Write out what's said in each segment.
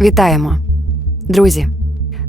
Вітаємо! Друзі,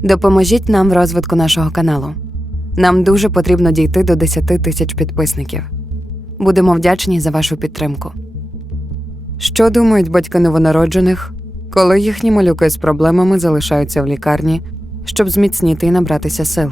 допоможіть нам в розвитку нашого каналу. Нам дуже потрібно дійти до 10 тисяч підписників. Будемо вдячні за вашу підтримку. Що думають батьки новонароджених, коли їхні малюки з проблемами залишаються в лікарні, щоб зміцніти і набратися сил?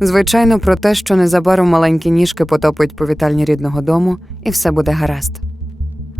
Звичайно, про те, що незабаром маленькі ніжки потопить по вітальні рідного дому, і все буде гаразд.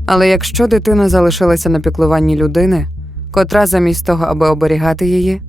Але якщо дитина залишилася на піклуванні людини, котра замість того, аби оберігати її,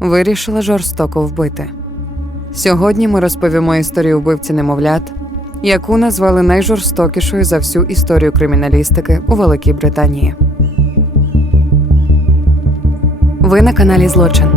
вирішила жорстоко вбити. Сьогодні ми розповімо історію вбивці немовлят, яку назвали найжорстокішою за всю історію криміналістики у Великій Британії. Ви на каналі Злочин.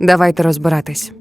Давайте розбиратись.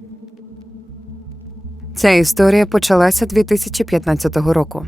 Ця історія почалася 2015 року.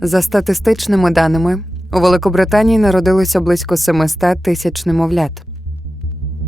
За статистичними даними, у Великобританії народилося близько 700 тисяч немовлят,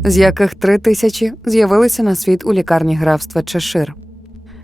з яких 3 тисячі з'явилися на світ у лікарні графства Чешир,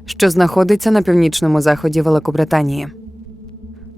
що знаходиться на північному заході Великобританії.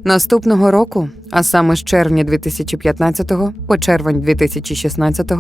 Наступного року, а саме з червня 2015 по червень 2016,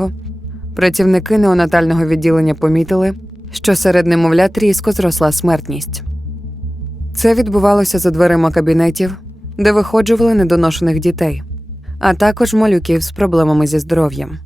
працівники неонатального відділення помітили, що серед немовлят різко зросла смертність. Це відбувалося за дверима кабінетів, де виходжували недоношених дітей, а також малюків з проблемами зі здоров'ям.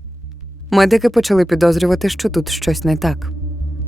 Медики почали підозрювати, що тут щось не так,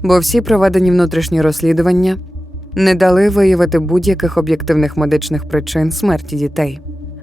бо всі проведені внутрішні розслідування не дали виявити будь-яких об'єктивних медичних причин смерті дітей.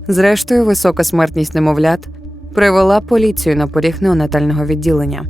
Зрештою, висока смертність немовлят привела поліцію на поріг неонатального відділення,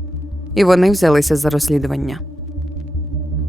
і вони взялися за розслідування.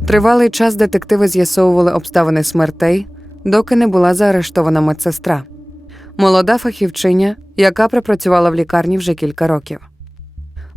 Тривалий час детективи з'ясовували обставини смертей, доки не була заарештована медсестра, молода фахівчиня, яка пропрацювала в лікарні вже кілька років.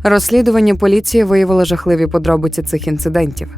Розслідування поліції виявило жахливі подробиці цих інцидентів.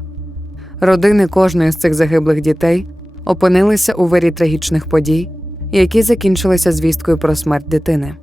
Родини кожної з цих загиблих дітей опинилися у вирі трагічних подій, які закінчилися звісткою про смерть дитини.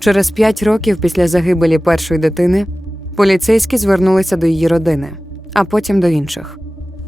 Через п'ять років після загибелі першої дитини поліцейські звернулися до її родини, а потім до інших.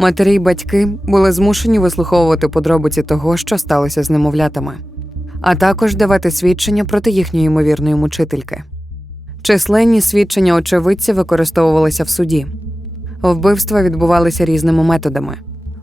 Матері й батьки були змушені вислуховувати подробиці того, що сталося з немовлятами, а також давати свідчення проти їхньої ймовірної мучительки. Численні свідчення очевидців використовувалися в суді. Вбивства відбувалися різними методами.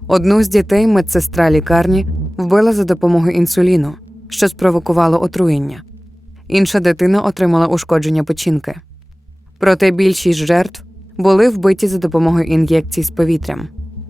Одну з дітей медсестра лікарні вбила за допомогою інсуліну, що спровокувало отруєння. Інша дитина отримала ушкодження печінки. Проте більшість жертв були вбиті за допомогою ін'єкцій з повітрям.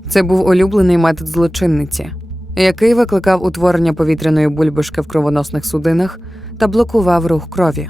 Це був улюблений метод злочинниці, який викликав утворення повітряної бульбашки в кровоносних судинах та блокував рух крові.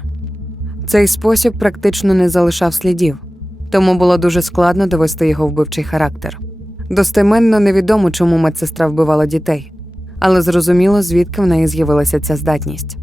Цей спосіб практично не залишав слідів, тому було дуже складно довести його вбивчий характер. Достеменно невідомо, чому медсестра вбивала дітей, але зрозуміло, звідки в неї з'явилася ця здатність.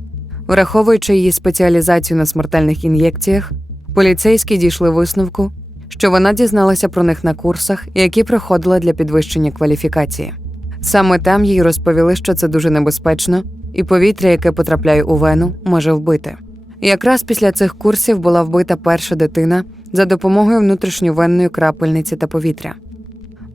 Враховуючи її спеціалізацію на смертельних ін'єкціях, поліцейські дійшли висновку, що вона дізналася про них на курсах, які проходила для підвищення кваліфікації. Саме там їй розповіли, що це дуже небезпечно, і повітря, яке потрапляє у вену, може вбити. Якраз після цих курсів була вбита перша дитина за допомогою внутрішньовенної крапельниці та повітря.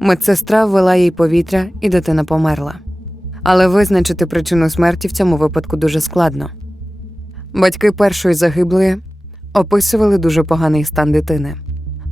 Медсестра ввела їй повітря, і дитина померла. Але визначити причину смерті в цьому випадку дуже складно. Батьки першої загиблої описували дуже поганий стан дитини.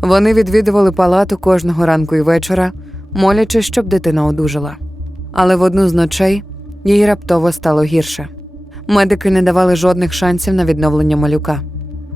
Вони відвідували палату кожного ранку і вечора, молячи, щоб дитина одужала. Але в одну з ночей їй раптово стало гірше. Медики не давали жодних шансів на відновлення малюка.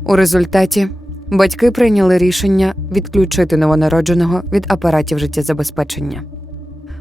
У результаті батьки прийняли рішення відключити новонародженого від апаратів життєзабезпечення.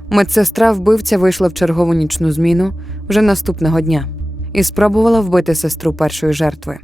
Медсестра вбивця вийшла в чергову нічну зміну вже наступного дня і спробувала вбити сестру першої жертви.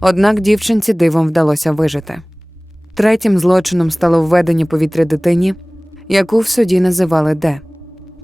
Однак дівчинці дивом вдалося вижити. Третім злочином стало введення повітря дитині, яку в суді називали Д.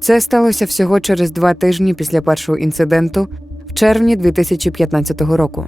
Це сталося всього через два тижні після першого інциденту в червні 2015 року.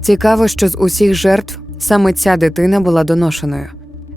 Цікаво, що з усіх жертв саме ця дитина була доношеною.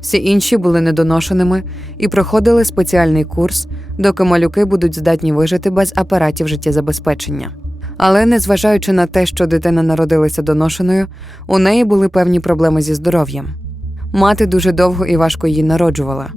Всі інші були недоношеними і проходили спеціальний курс, доки малюки будуть здатні вижити без апаратів життєзабезпечення. Але незважаючи на те, що дитина народилася доношеною, у неї були певні проблеми зі здоров'ям. Мати дуже довго і важко її народжувала.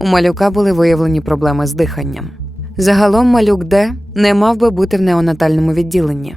У малюка були виявлені проблеми з диханням. Загалом малюк Д не мав би бути в неонатальному відділенні.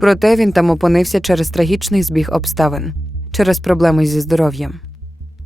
Проте він там опинився через трагічний збіг обставин, через проблеми зі здоров'ям.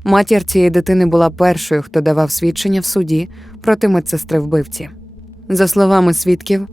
Матір цієї дитини була першою, хто давав свідчення в суді проти медсестри вбивці. За словами свідків,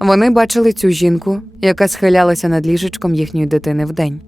вони бачили цю жінку, яка схилялася над ліжечком їхньої дитини вдень.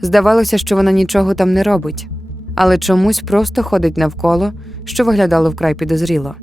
Здавалося, що вона нічого там не робить, але чомусь просто ходить навколо, що виглядало вкрай підозріло.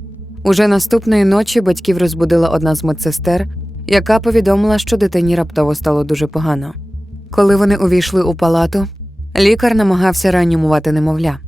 Уже наступної ночі батьків розбудила одна з медсестер, яка повідомила, що дитині раптово стало дуже погано. Коли вони увійшли у палату, лікар намагався реанімувати немовля.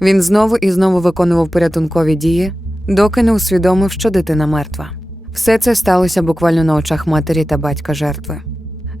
Він знову і знову виконував порятункові дії, доки не усвідомив, що дитина мертва. Все це сталося буквально на очах матері та батька жертви.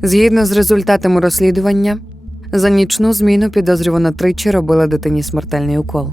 Згідно з результатами розслідування, за нічну зміну підозрювана тричі робила дитині смертельний укол.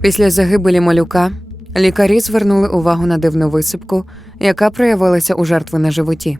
Після загибелі малюка лікарі звернули увагу на дивну висипку, яка проявилася у жертви на животі.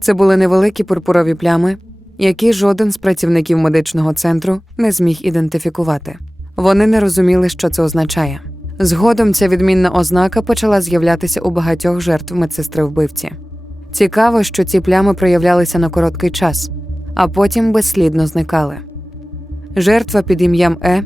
Це були невеликі пурпурові плями, які жоден з працівників медичного центру не зміг ідентифікувати. Вони не розуміли, що це означає. Згодом ця відмінна ознака почала з'являтися у багатьох жертв медсестри вбивці. Цікаво, що ці плями проявлялися на короткий час, а потім безслідно зникали. Жертва під ім'ям Е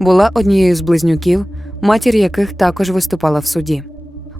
була однією з близнюків, матір яких також виступала в суді.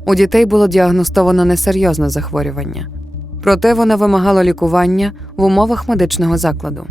У дітей було діагностовано несерйозне захворювання, проте вона вимагала лікування в умовах медичного закладу.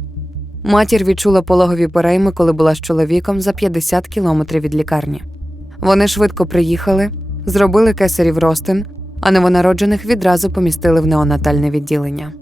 Матір відчула пологові перейми, коли була з чоловіком за 50 кілометрів від лікарні. Вони швидко приїхали, зробили кесарів розтин, а новонароджених відразу помістили в неонатальне відділення.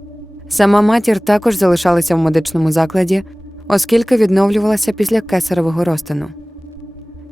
Сама матір також залишалася в медичному закладі, оскільки відновлювалася після кесаревого розтину.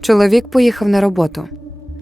Чоловік поїхав на роботу.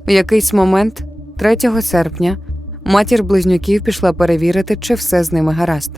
В якийсь момент, 3 серпня, матір близнюків пішла перевірити, чи все з ними гаразд.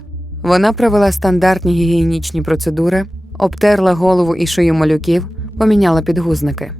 Вона провела стандартні гігієнічні процедури, обтерла голову і шию малюків, поміняла підгузники.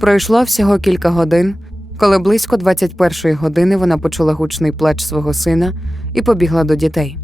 Пройшло всього кілька годин, коли близько 21-ї години вона почула гучний плач свого сина і побігла до дітей.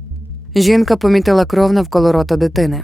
Жінка помітила кров навколо рота дитини.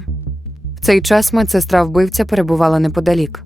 В цей час медсестра вбивця перебувала неподалік.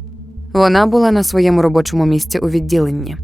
Вона була на своєму робочому місці у відділенні.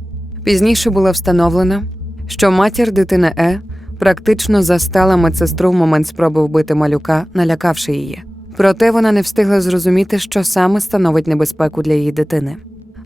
Пізніше було встановлено, що матір дитини Е практично застала медсестру в момент спроби вбити малюка, налякавши її. Проте вона не встигла зрозуміти, що саме становить небезпеку для її дитини.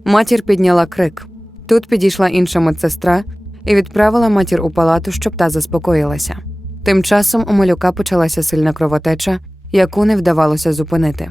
Матір підняла крик. Тут підійшла інша медсестра і відправила матір у палату, щоб та заспокоїлася. Тим часом у малюка почалася сильна кровотеча, яку не вдавалося зупинити.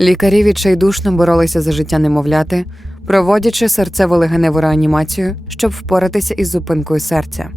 Лікарі відчайдушно боролися за життя немовляти, проводячи серцево-легеневу реанімацію, щоб впоратися із зупинкою серця.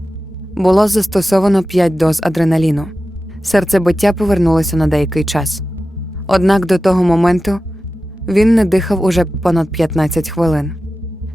Було застосовано 5 доз адреналіну. Серцебиття повернулося на деякий час. Однак до того моменту він не дихав уже понад 15 хвилин,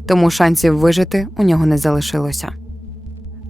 тому шансів вижити у нього не залишилося.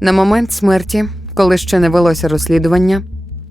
На момент смерті, коли ще не велося розслідування,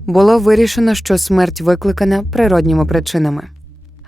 було вирішено, що смерть викликана природніми причинами.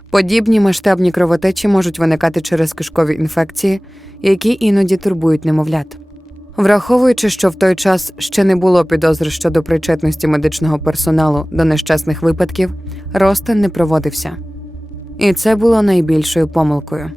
Подібні масштабні кровотечі можуть виникати через кишкові інфекції, які іноді турбують немовлят. Враховуючи, що в той час ще не було підозри щодо причетності медичного персоналу до нещасних випадків, розтин не проводився. І це було найбільшою помилкою.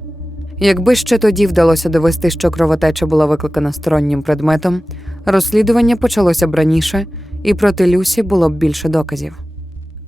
Якби ще тоді вдалося довести, що кровотеча була викликана стороннім предметом, розслідування почалося б раніше, і проти Люсі було б більше доказів.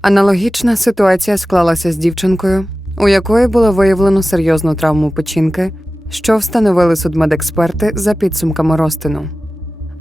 Аналогічна ситуація склалася з дівчинкою, у якої було виявлено серйозну травму печінки, що встановили судмедексперти за підсумками розтину.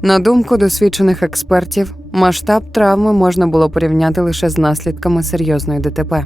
На думку досвідчених експертів, масштаб травми можна було порівняти лише з наслідками серйозної ДТП.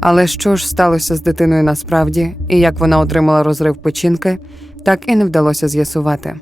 Але що ж сталося з дитиною насправді, і як вона отримала розрив печінки, так і не вдалося з'ясувати.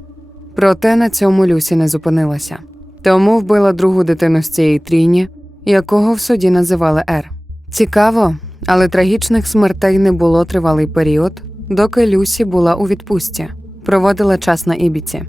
Проте на цьому Люсі не зупинилася. Тому вбила другу дитину з цієї трійні, якого в суді називали Р. Цікаво, але трагічних смертей не було тривалий період, доки Люсі була у відпустці, проводила час на Ібіці.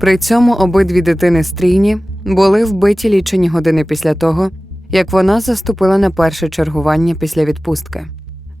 При цьому обидві дитини з трійні були вбиті лічені години після того, як вона заступила на перше чергування після відпустки.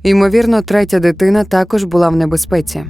Ймовірно, третя дитина також була в небезпеці,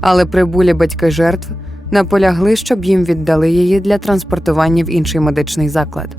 але прибулі батьки жертв наполягли, щоб їм віддали її для транспортування в інший медичний заклад.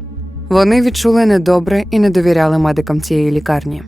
Вони відчули недобре і не довіряли медикам цієї лікарні.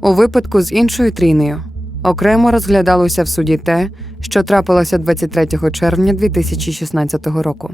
У випадку з іншою трійнею окремо розглядалося в суді те, що трапилося 23 червня 2016 року.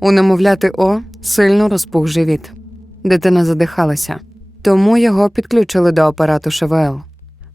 У немовляти О сильно розпух живіт. Дитина задихалася, тому його підключили до апарату ШВЛ.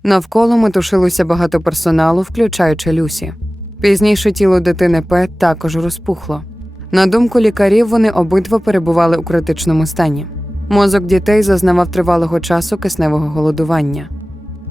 Навколо метушилося багато персоналу, включаючи Люсі. Пізніше тіло дитини П також розпухло. На думку лікарів, вони обидва перебували у критичному стані. Мозок дітей зазнавав тривалого часу кисневого голодування.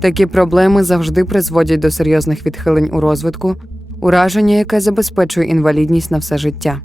Такі проблеми завжди призводять до серйозних відхилень у розвитку, ураження, яке забезпечує інвалідність на все життя.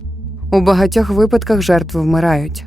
У багатьох випадках жертви вмирають.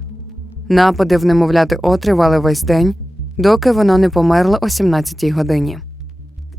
Напади в немовляти О тривали весь день, доки воно не померло о 17-й годині.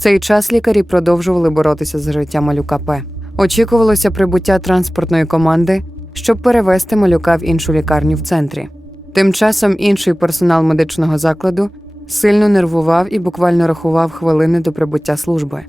Цей час лікарі продовжували боротися за життя малюка П. Очікувалося прибуття транспортної команди, щоб перевести малюка в іншу лікарню в центрі. Тим часом інший персонал медичного закладу сильно нервував і буквально рахував хвилини до прибуття служби.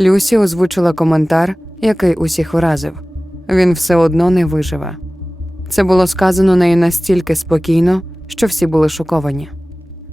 Люсі озвучила коментар, який усіх вразив. Він все одно не виживе. Це було сказано нею настільки спокійно, що всі були шоковані.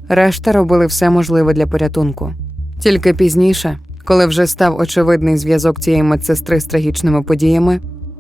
Решта робили все можливе для порятунку. Тільки пізніше, коли вже став очевидний зв'язок цієї медсестри з трагічними подіями,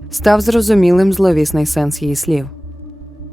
став зрозумілим зловісний сенс її слів.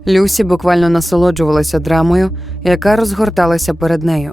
Люсі буквально насолоджувалася драмою, яка розгорталася перед нею,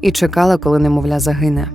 і чекала, коли немовля загине.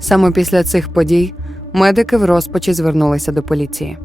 Саме після цих подій медики в розпачі звернулися до поліції.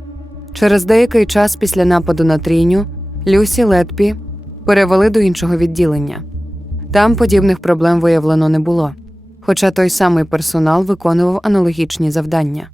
Через деякий час після нападу на трійню Люсі Летпі перевели до іншого відділення. Там подібних проблем виявлено не було, хоча той самий персонал виконував аналогічні завдання.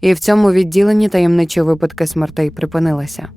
І в цьому відділенні таємничі випадки смертей припинилися.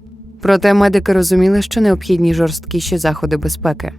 Проте медики розуміли, що необхідні жорсткіші заходи безпеки.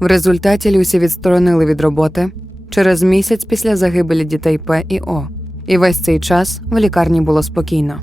В результаті Люсі відсторонили від роботи через місяць після загибелі дітей П і О, і весь цей час в лікарні було спокійно.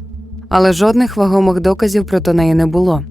Але жодних вагомих доказів проти неї не було.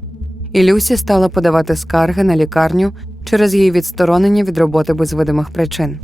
І Люсі стала подавати скарги на лікарню через її відсторонення від роботи без видимих причин.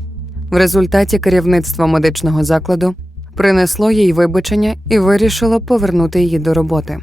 В результаті керівництво медичного закладу принесло їй вибачення і вирішило повернути її до роботи.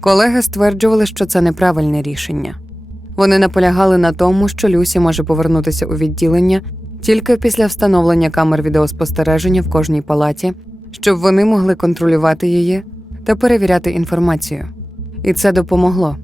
Колеги стверджували, що це неправильне рішення. Вони наполягали на тому, що Люсі може повернутися у відділення тільки після встановлення камер відеоспостереження в кожній палаті, щоб вони могли контролювати її та перевіряти інформацію. І це допомогло.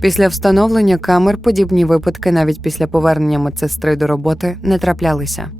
Після встановлення камер подібні випадки навіть після повернення медсестри до роботи не траплялися.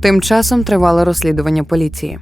Тим часом тривало розслідування поліції.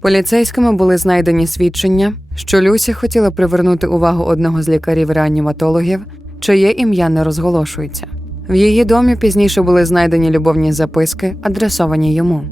Поліцейськими були знайдені свідчення, що Люсі хотіла привернути увагу одного з лікарів-реаніматологів, чиє ім'я не розголошується. В її домі пізніше були знайдені любовні записки, адресовані йому.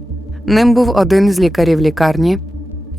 Ним був один з лікарів лікарні,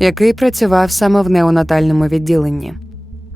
який працював саме в неонатальному відділенні.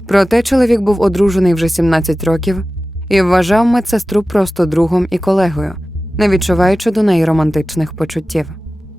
Проте чоловік був одружений вже 17 років і вважав медсестру просто другом і колегою, не відчуваючи до неї романтичних почуттів.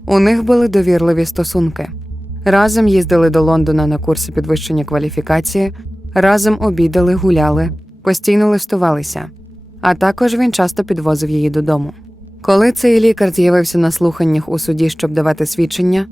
У них були довірливі стосунки. Разом їздили до Лондона на курси підвищення кваліфікації, разом обідали, гуляли, постійно листувалися, а також він часто підвозив її додому. Коли цей лікар з'явився на слуханнях у суді, щоб давати свідчення,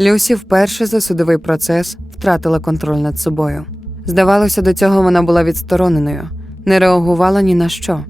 Люсі вперше за судовий процес втратила контроль над собою. Здавалося, до цього вона була відстороненою, не реагувала ні на що.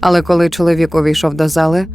Але коли чоловік увійшов до зали,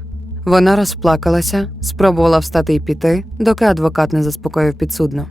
вона розплакалася, спробувала встати і піти, доки адвокат не заспокоїв підсудну.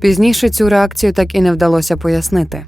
Пізніше цю реакцію так і не вдалося пояснити,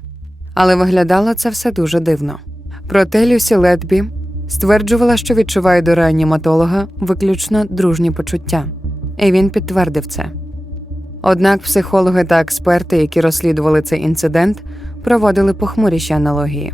але виглядало це все дуже дивно. Проте Люсі Летбі стверджувала, що відчуває до реаніматолога виключно дружні почуття, і він підтвердив це. Однак психологи та експерти, які розслідували цей інцидент, проводили похмуріші аналогії.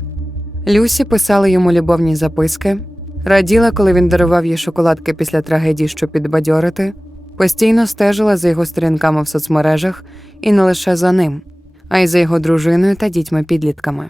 Люсі писала йому любовні записки, раділа, коли він дарував їй шоколадки після трагедії, щоб підбадьорити, постійно стежила за його сторінками в соцмережах і не лише за ним, а й за його дружиною та дітьми-підлітками.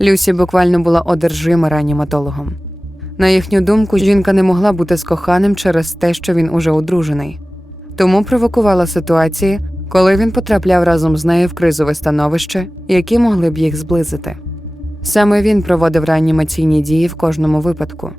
Люсі буквально була одержима реаніматологом. На їхню думку, жінка не могла бути з коханим через те, що він уже одружений, тому провокувала ситуації, коли він потрапляв разом з нею в кризове становище, які могли б їх зблизити. Саме він проводив реанімаційні дії в кожному випадку.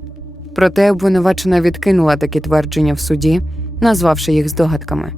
Проте обвинувачена відкинула такі твердження в суді, назвавши їх здогадками.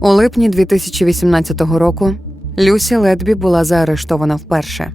У липні 2018 року Люсі Летбі була заарештована вперше.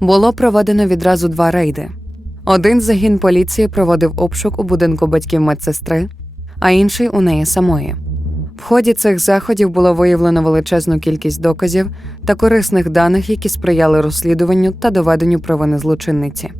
Було проведено відразу два рейди. Один загін поліції проводив обшук у будинку батьків медсестри, а інший у неї самої. В ході цих заходів було виявлено величезну кількість доказів та корисних даних, які сприяли розслідуванню та доведенню провини злочинниці.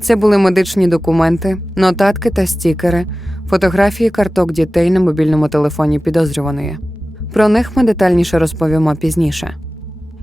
Це були медичні документи, нотатки та стікери, фотографії карток дітей на мобільному телефоні підозрюваної. Про них ми детальніше розповімо пізніше.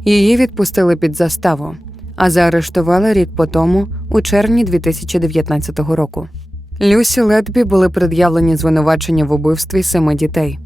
Її відпустили під заставу, а заарештували рік по тому, у червні 2019 року. Люсі Летбі були пред'явлені звинувачення в убивстві семи дітей,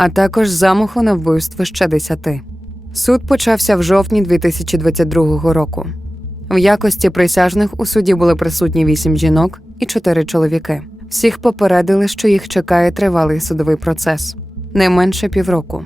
а також замаху на вбивство ще десяти. Суд почався в жовтні 2022 року. В якості присяжних у суді були присутні вісім жінок і чотири чоловіки. Всіх попередили, що їх чекає тривалий судовий процес не менше півроку.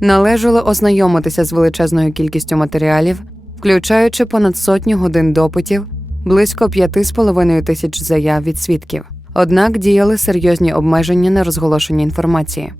Належало ознайомитися з величезною кількістю матеріалів, включаючи понад сотню годин допитів, близько п'яти з половиною тисяч заяв від свідків. Однак діяли серйозні обмеження на розголошення інформації.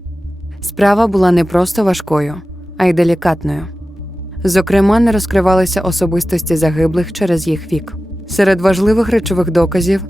Справа була не просто важкою, а й делікатною. Зокрема, не розкривалися особистості загиблих через їх вік. Серед важливих речових доказів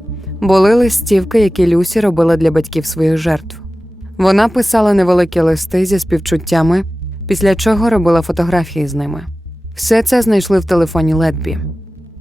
були листівки, які Люсі робила для батьків своїх жертв. Вона писала невеликі листи зі співчуттями, після чого робила фотографії з ними. Все це знайшли в телефоні Летбі.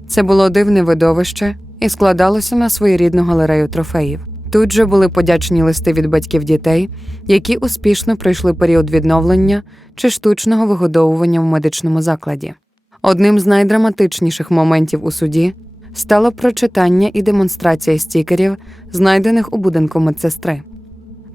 Це було дивне видовище і складалося на своєрідну галерею трофеїв. Тут же були подячні листи від батьків дітей, які успішно пройшли період відновлення чи штучного вигодовування в медичному закладі. Одним з найдраматичніших моментів у суді стало прочитання і демонстрація стікерів, знайдених у будинку медсестри.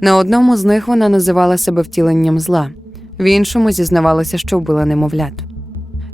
На одному з них вона називала себе втіленням зла, в іншому зізнавалася, що вбила немовлят.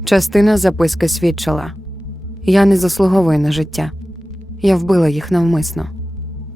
Частина записки свідчила: Я не заслуговую на життя. Я вбила їх навмисно,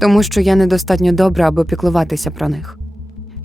тому що я недостатньо добра, аби піклуватися про них.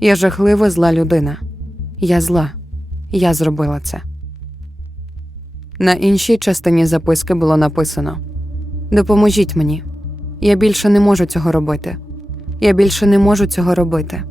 Я жахлива зла людина. Я зла. Я зробила це. На іншій частині записки було написано: Допоможіть мені. Я більше не можу цього робити. Я більше не можу цього робити.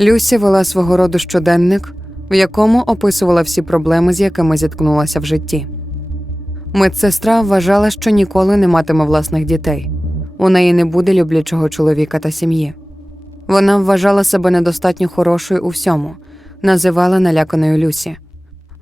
Люсі вела свого роду щоденник, в якому описувала всі проблеми, з якими зіткнулася в житті. Медсестра вважала, що ніколи не матиме власних дітей. У неї не буде люблячого чоловіка та сім'ї. Вона вважала себе недостатньо хорошою у всьому, називала наляканою Люсі.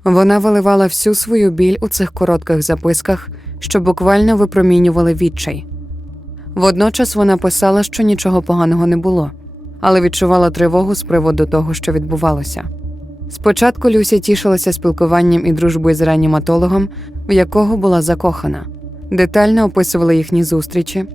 Вона виливала всю свою біль у цих коротких записках, що буквально випромінювали відчай. Водночас вона писала, що нічого поганого не було, але відчувала тривогу з приводу того, що відбувалося. Спочатку Люся тішилася спілкуванням і дружбою з реаніматологом, в якого була закохана, детально описувала їхні зустрічі,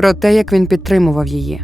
про те, як він підтримував її.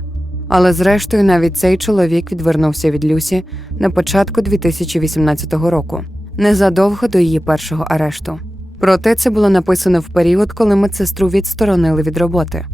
Але зрештою навіть цей чоловік відвернувся від Люсі на початку 2018 року, незадовго до її першого арешту. Проте це було написано в період, коли медсестру відсторонили від роботи.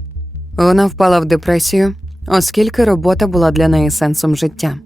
Вона впала в депресію, оскільки робота була для неї сенсом життя.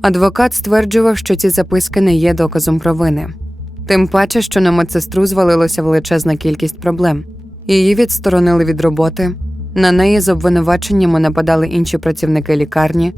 Адвокат стверджував, що ці записки не є доказом провини, тим паче, що на медсестру звалилася величезна кількість проблем. Її відсторонили від роботи, на неї з обвинуваченнями нападали інші працівники лікарні,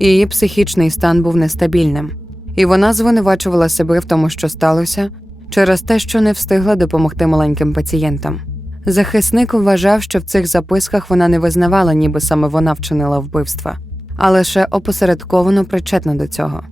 її психічний стан був нестабільним, і вона звинувачувала себе в тому, що сталося, через те, що не встигла допомогти маленьким пацієнтам. Захисник вважав, що в цих записках вона не визнавала, ніби саме вона вчинила вбивства, а лише опосередковано причетна до цього.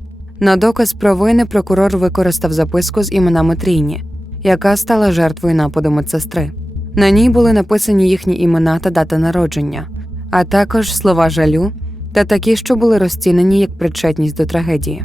На доказ провини прокурор використав записку з іменами Трійні, яка стала жертвою нападу медсестри. На ній були написані їхні імена та дата народження, а також слова жалю та такі, що були розцінені як причетність до трагедії.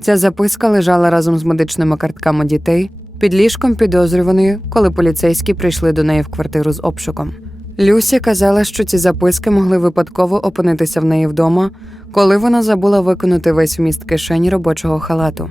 Ця записка лежала разом з медичними картками дітей під ліжком підозрюваної, коли поліцейські прийшли до неї в квартиру з обшуком. Люсі казала, що ці записки могли випадково опинитися в неї вдома, коли вона забула виконати весь вміст кишені робочого халату.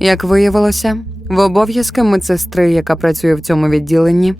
Як виявилося, в обов'язки медсестри, яка працює в цьому відділенні,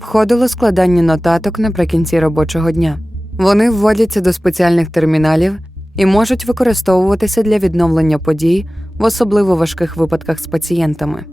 входило складання нотаток наприкінці робочого дня. Вони вводяться до спеціальних терміналів і можуть використовуватися для відновлення подій в особливо важких випадках з пацієнтами.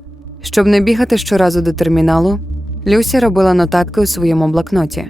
Щоб не бігати щоразу до терміналу, Люсі робила нотатки у своєму блокноті,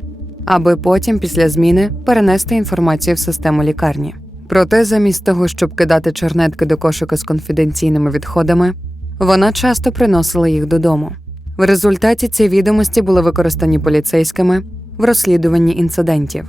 аби потім, після зміни, перенести інформацію в систему лікарні. Проте, замість того, щоб кидати чернетки до кошика з конфіденційними відходами, вона часто приносила їх додому. В результаті ці відомості були використані поліцейськими в розслідуванні інцидентів.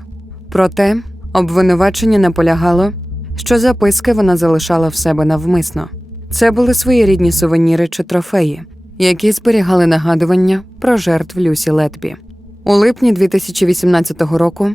Проте обвинувачення наполягало, що записки вона залишала в себе навмисно. Це були своєрідні сувеніри чи трофеї, які зберігали нагадування про жертв Люсі Летбі. У липні 2018 року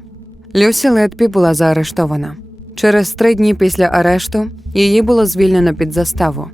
Люсі Летпі була заарештована. Через три дні після арешту її було звільнено під заставу,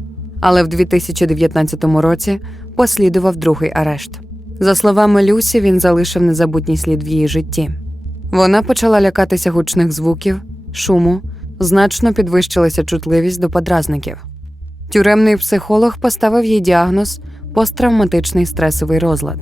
але в 2019 році послідував другий арешт. За словами Люсі, він залишив незабутній слід в її житті. Вона почала лякатися гучних звуків, шуму, значно підвищилася чутливість до подразників. Тюремний психолог поставив їй діагноз посттравматичний стресовий розлад.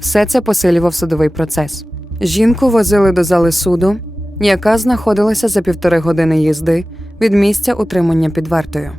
Все це посилював судовий процес. Жінку возили до зали суду, яка знаходилася за півтори години їзди від місця утримання під вартою.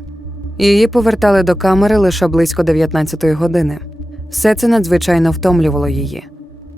Її повертали до камери лише близько 19-ї години. Все це надзвичайно втомлювало її.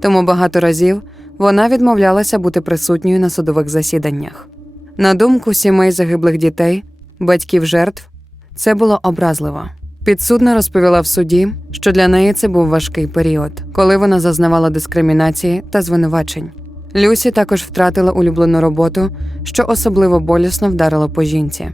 Тому багато разів вона відмовлялася бути присутньою на судових засіданнях. На думку сімей загиблих дітей, батьків жертв, це було образливо. Підсудна розповіла в суді, що для неї це був важкий період, коли вона зазнавала дискримінації та звинувачень. Люсі також втратила улюблену роботу, що особливо болісно вдарило по жінці.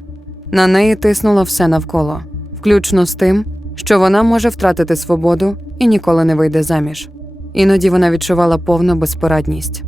На неї тиснуло все навколо, включно з тим, що вона може втратити свободу і ніколи не вийде заміж. Іноді вона відчувала повну безпорадність.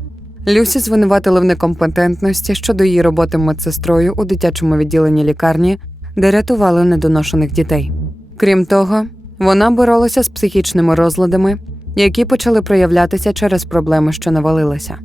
Люсі звинуватили в некомпетентності щодо її роботи медсестрою у дитячому відділенні лікарні, де рятували недоношених дітей. Крім того, вона боролася з психічними розладами, які почали проявлятися через проблеми, що навалилися.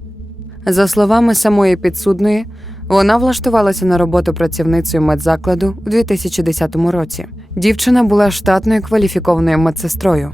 За словами самої підсудної, вона влаштувалася на роботу працівницею медзакладу у 2010 році. Дівчина була штатною кваліфікованою медсестрою.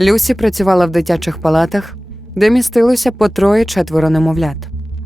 Люсі працювала в дитячих палатах, де містилося по троє-четверо немовлят.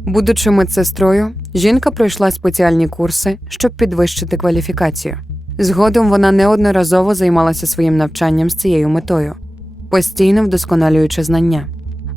Будучи медсестрою, жінка пройшла спеціальні курси, щоб підвищити кваліфікацію. Згодом вона неодноразово займалася своїм навчанням з цією метою, постійно вдосконалюючи знання.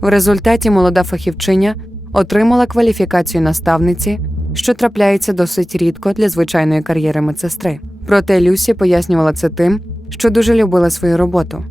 В результаті молода фахівчиня отримала кваліфікацію наставниці, що трапляється досить рідко для звичайної кар'єри медсестри. Проте Люсі пояснювала це тим, що дуже любила свою роботу,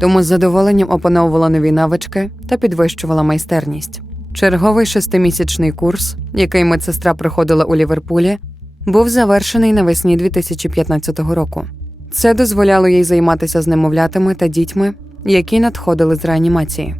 тому з задоволенням опановувала нові навички та підвищувала майстерність. Черговий шестимісячний курс, який медсестра проходила у Ліверпулі, був завершений навесні 2015 року. Це дозволяло їй займатися з немовлятами та дітьми, які надходили з реанімації.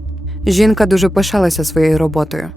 Жінка дуже пишалася своєю роботою.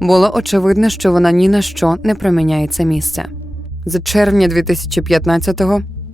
Було очевидно, що вона ні на що не проміняє це місце. З червня 2015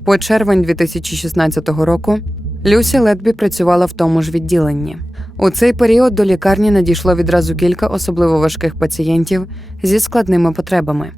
по червень 2016 року Люсі Летбі працювала в тому ж відділенні. У цей період до лікарні надійшло відразу кілька особливо важких пацієнтів зі складними потребами.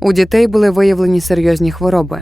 У дітей були виявлені серйозні хвороби,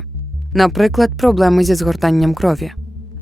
наприклад, проблеми зі згортанням крові.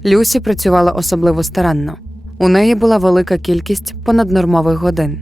Люсі працювала особливо старанно. У неї була велика кількість понаднормових годин.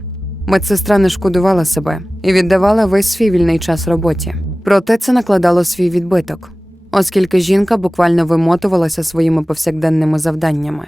Медсестра не шкодувала себе і віддавала весь свій вільний час роботі. Проте це накладало свій відбиток, оскільки жінка буквально вимотувалася своїми повсякденними завданнями.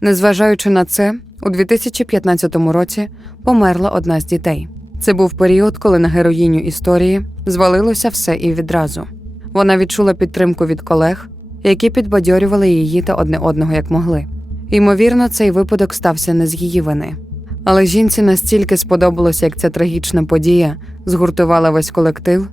Незважаючи на це, у 2015 році померла одна з дітей. Це був період, коли на героїню історії звалилося все і відразу. Вона відчула підтримку від колег, які підбадьорювали її та одне одного як могли. Ймовірно, цей випадок стався не з її вини. Але жінці настільки сподобалося, як ця трагічна подія згуртувала весь колектив,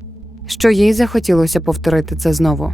що їй захотілося повторити це знову.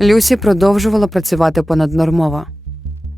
Люсі продовжувала працювати понаднормово.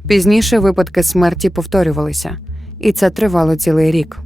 Пізніше випадки смерті повторювалися, і це тривало цілий рік.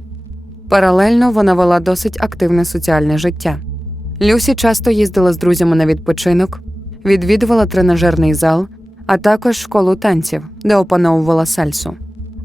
Паралельно вона вела досить активне соціальне життя. Люсі часто їздила з друзями на відпочинок, відвідувала тренажерний зал, а також школу танців, де опановувала сальсу.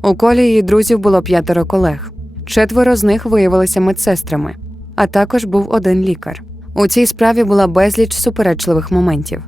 У колі її друзів було п'ятеро колег. Четверо з них виявилися медсестрами, а також був один лікар. У цій справі була безліч суперечливих моментів.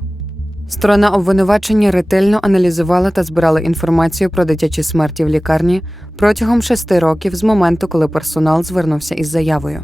Сторона обвинувачення ретельно аналізувала та збирала інформацію про дитячі смерті в лікарні протягом шести років з моменту, коли персонал звернувся із заявою.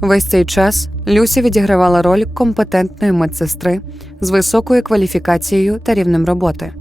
Весь цей час Люсі відігравала роль компетентної медсестри з високою кваліфікацією та рівнем роботи.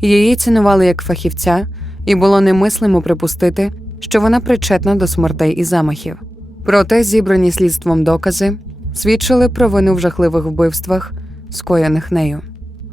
Її цінували як фахівця, і було немислимо припустити, що вона причетна до смертей і замахів. Проте зібрані слідством докази свідчили про вину в жахливих вбивствах, скоєних нею.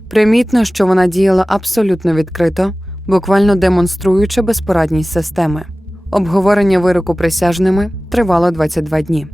Примітно, що вона діяла абсолютно відкрито, буквально демонструючи безпорадність системи. Обговорення вироку присяжними тривало 22 дні.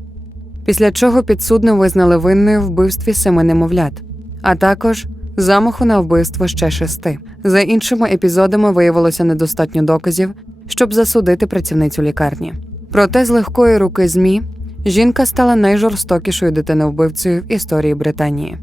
Після чого підсудну визнали винною вбивстві семи немовлят, а також замаху на вбивство ще шести. За іншими епізодами виявилося недостатньо доказів, щоб засудити працівницю лікарні. Проте з легкої руки ЗМІ жінка стала найжорстокішою дитиновбивцею в історії Британії.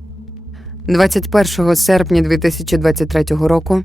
21 серпня 2023 року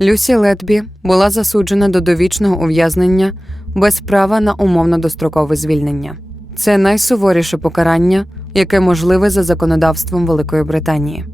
Люсі Летбі була засуджена до довічного ув'язнення без права на умовно дострокове звільнення. Це найсуворіше покарання, яке можливе за законодавством Великої Британії.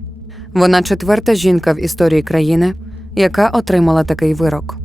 Вона четверта жінка в історії країни, яка отримала такий вирок.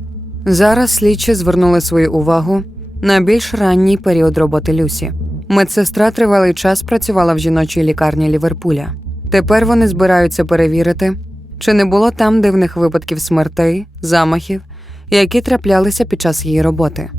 Зараз слідчі звернули свою увагу на більш ранній період роботи Люсі. Медсестра тривалий час працювала в жіночій лікарні Ліверпуля. Тепер вони збираються перевірити, чи не було там дивних випадків смертей, замахів, які траплялися під час її роботи.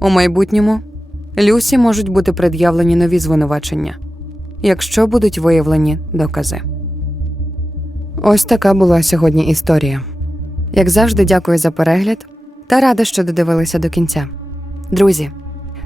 У майбутньому Люсі можуть бути пред'явлені нові звинувачення, якщо будуть виявлені докази. Ось така була сьогодні історія. Як завжди, дякую за перегляд та рада, що додивилися до кінця. Друзі,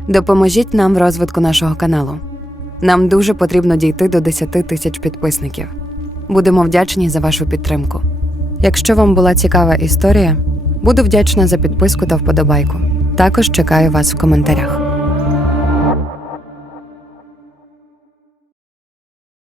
допоможіть нам в розвитку нашого каналу. Нам дуже потрібно дійти до 10 тисяч підписників. Будемо вдячні за вашу підтримку. Якщо вам була цікава історія, буду вдячна за підписку та вподобайку. Також чекаю вас в коментарях.